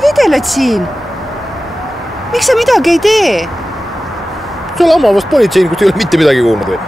vedeled siin? miks sa midagi ei tee? seal hamavast politseinikust ei ole mitte midagi kuulnud või?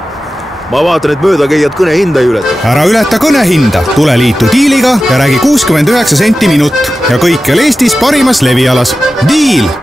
ma vaatan, et möödakäijad kõnehinda ei ületa. ära ületa kõnehinda, tule liitu diiliga ja räägi kuuskümmend üheksa senti minut ja kõikjal Eestis parimas levialas. diil